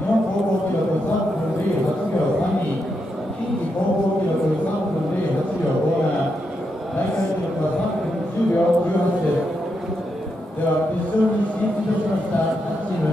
日本高校記録3分08秒32近畿高校記録3分08秒57大会記録は3分10秒98ですでは決勝に進出しました8チーム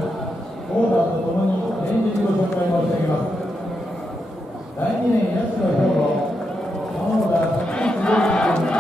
オーダーとともに連日ご紹介申し上げます第2年八代兵庫山本田崎内陽樹君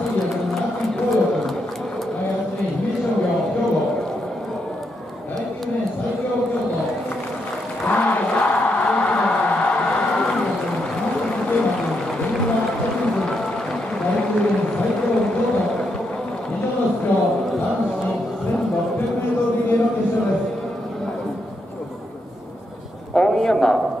大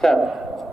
さあ